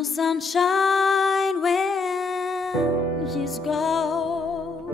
sunshine when he's gone.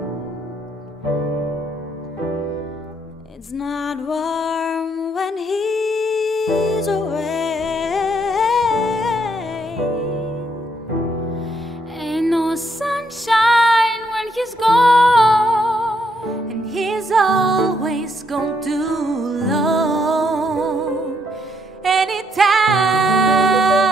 It's not warm when he's away.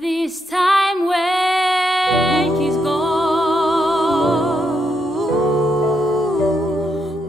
This time when he's gone.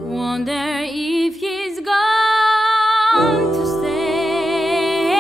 Wonder if he's gone to stay.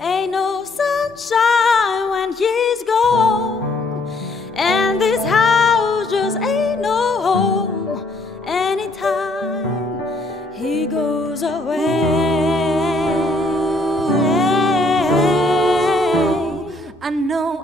Ain't no sunshine when he's gone,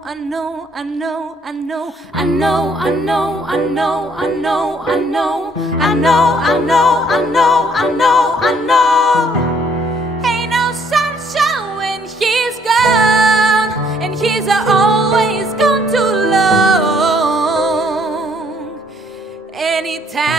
I know, I know, I know, I know, I know, I know, I know, I know, I know, I know, I know, I know, I know. Ain't no sunshine when he's gone, and he's always gone too long. Anytime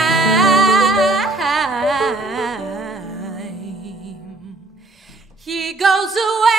he goes away.